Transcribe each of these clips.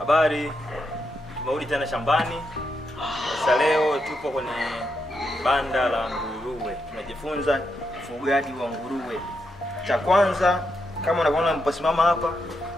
Habari, tumerudi tena shambani. Sasa leo tupo kwenye banda la nguruwe, tunajifunza ufugaji wa nguruwe. Cha kwanza, kama unavyoona mposimama hapa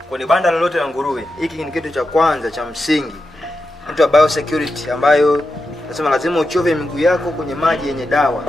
kwenye banda lolote la nguruwe, hiki ni kitu cha kwanza cha msingi, inaitwa biosecurity, ambayo nasema lazima uchove miguu yako kwenye maji yenye dawa.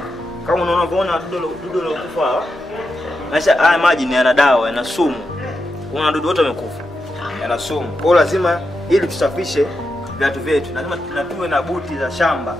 Kama unavyoona dudu lokufa, haya maji ni yana dawa, yana sumu. Kuna dudu wote wamekufa yana sumu. Kwa hiyo lazima ili tusafishe viatu vyetu, lazima tuwe na buti za shamba.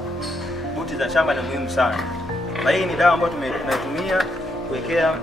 Buti za shamba ni muhimu sana, na hii ni dawa ambayo tumetumia kuwekea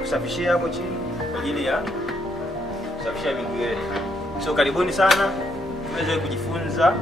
kusafishia hapo chini kwa ajili ya kusafishia miguu yetu. So karibuni sana tuweze kujifunza.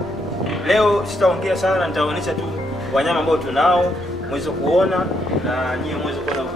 Leo sitaongea sana, nitaonyesha tu wanyama ambao tunao mweze kuona na nyie mweze kuona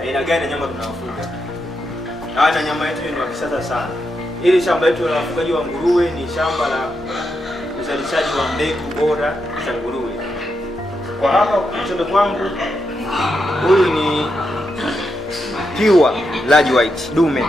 aina gani ya nyama tunawafuga. Haya nyama yetu ni wa kisasa sana. Hili shamba letu la wafugaji wa nguruwe ni shamba la uzalishaji wa mbegu bora za nguruwe. Kwa hapa kushoto kwangu, huyu ni pure large white dume,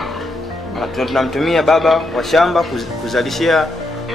tunamtumia baba wa shamba kuzalishia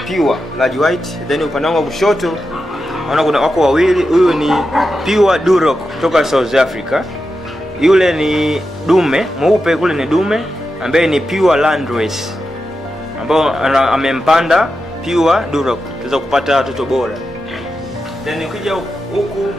pure large white. Then upande wangu wa kushoto naona kuna wako wawili, huyu ni pure duroc kutoka South Africa yule ni dume mweupe, kule ni dume ambaye ni pure landrace ambao amempanda pure duroc, tuweza kupata watoto bora. Then ukija huku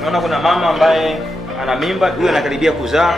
naona kuna mama ambaye ana mimba, huyo anakaribia kuzaa,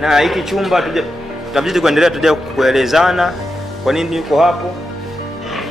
na hiki chumba tutabidi kuendelea, tuja kuelezana kwa nini yuko hapo.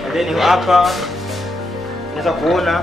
And then hapa unaweza kuona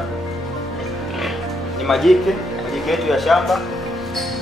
ni majike majike yetu ya shamba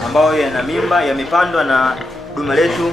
ambayo yana mimba yamepandwa na dume letu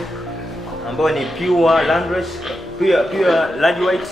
ambayo ni pure landrace pure, pia large white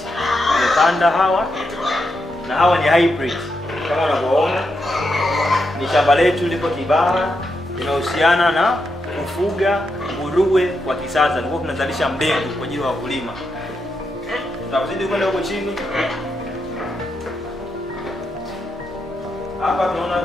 amepanda hawa. Na hawa ni hybrid. Kama unavyoona ni shamba letu lipo Kibaha linahusiana na kufuga nguruwe kwa kisasa. Tulikuwa tunazalisha mbegu kwa ajili ya wakulima. Tutazidi kwenda huko chini. Hapa tunaona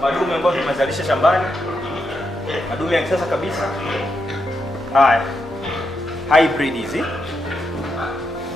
madume ambayo tumezalisha shambani, madume ya kisasa kabisa. Haya, hybrid hizi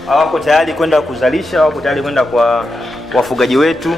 hawako tayari kwenda kuzalisha, wako tayari kwenda kwa wafugaji wetu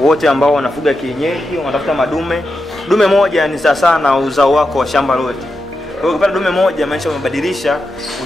wote ambao wanafuga kienyeji, wanatafuta madume. Dume moja ni sawasawa na uzao wako wa shamba lote. Kwa hiyo ukipata dume moja, maanisha umebadilisha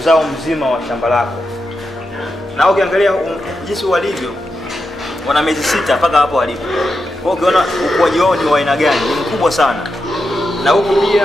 uzao mzima wa shamba lako. Na ukiangalia um, jinsi walivyo wana miezi sita mpaka hapo walipo. Kwa hiyo ukiona ukuaji wao ni wa aina gani, ni mkubwa sana. Na huku pia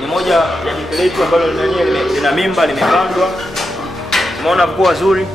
ni moja ya jike letu ambalo lina mimba limepandwa. Umeona kuwa wazuri?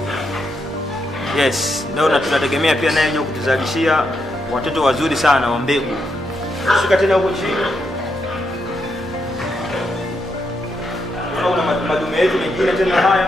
Yes, ndio na tunategemea pia naye ndio kutuzalishia watoto wazuri sana wa mbegu. Shuka tena huko chini. Unaona madume yetu mengine tena haya.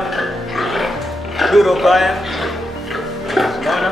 Duro haya. Unaona?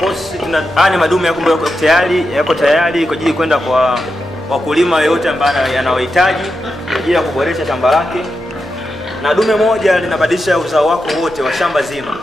Kosi tuna madume yako tayari yako tayari kwa ajili kwenda kwa wakulima yoyote ambaye yanawahitaji kwa ajili ya kuboresha shamba lake. Na dume moja linabadilisha uzao wako wote wa shamba zima.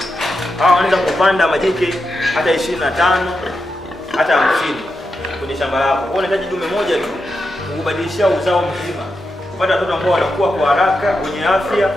Hawa wanaweza kupanda majike hata 25 hata 50 kwenye shamba lako. Kwa unahitaji dume moja tu kukubadilishia uzao mzima. Kupata watoto ambao wanakuwa kwa haraka, wenye afya,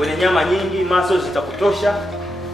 wenye nyama nyingi, maso zitakutosha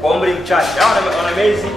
kwa umri mchache. Hawa wana- miezi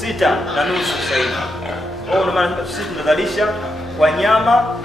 sita na nusu sasa hivi. Kwa hiyo maana sisi tunazalisha kwa nyama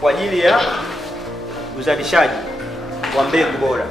kwa ajili ya uzalishaji wa mbegu bora.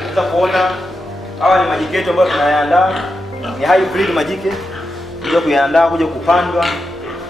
Unaweza kuona hawa ni majike yetu ambayo tunayaandaa, ni hybrid majike, kuja kuyaandaa kuja kupandwa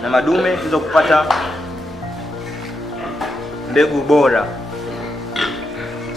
na madume tuweza kupata mbegu bora.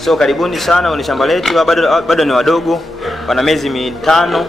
So karibuni sana kwenye shamba letu. Bado, bado ni wadogo, wana miezi mitano,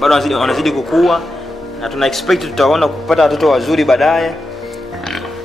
bado wanazidi, wanazidi kukua na tuna expect tutaona kupata watoto wazuri baadaye.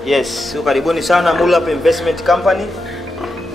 Yes, karibuni sana Mulap Investment Company.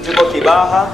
Tupo Kibaha,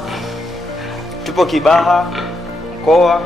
tupo Kibaha, mkoa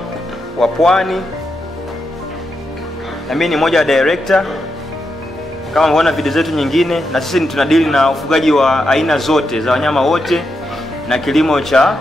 wa Pwani, na mimi ni mmoja wa director kama mmeona video zetu nyingine, na sisi tunadili na ufugaji wa aina zote za wanyama wote na kilimo cha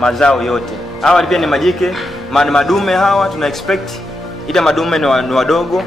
mazao yote. Hawa pia ni majike, ma- madume hawa tuna expect, ila madume ni wa- wadogo.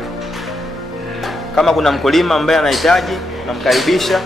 Kama kuna mkulima ambaye anahitaji, tunamkaribisha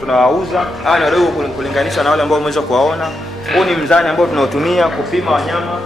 tunawauza. Hawa ni wadogo kulinganisha na wale ambao umeweza kuwaona. Huu ni mzani ambao tunaotumia kupima wanyama,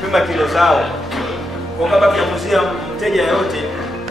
kupima kilo zao. Kwa kabla tunamuuzia mteja yeyote,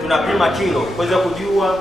tunapima kilo kuweza kujua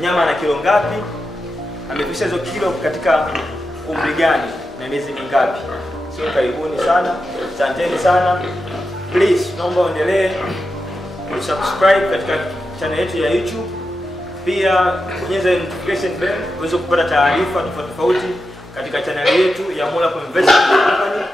nyama ana kilo ngapi, amefikisha hizo kilo katika umri gani na miezi mingapi. Sio, karibuni sana, asanteni sana. Please, naomba uendelee kusubscribe katika channel yetu ya YouTube. Pia bonyeza notification bell uweze kupata taarifa tofauti tofauti katika channel yetu ya Mulap Investment Company.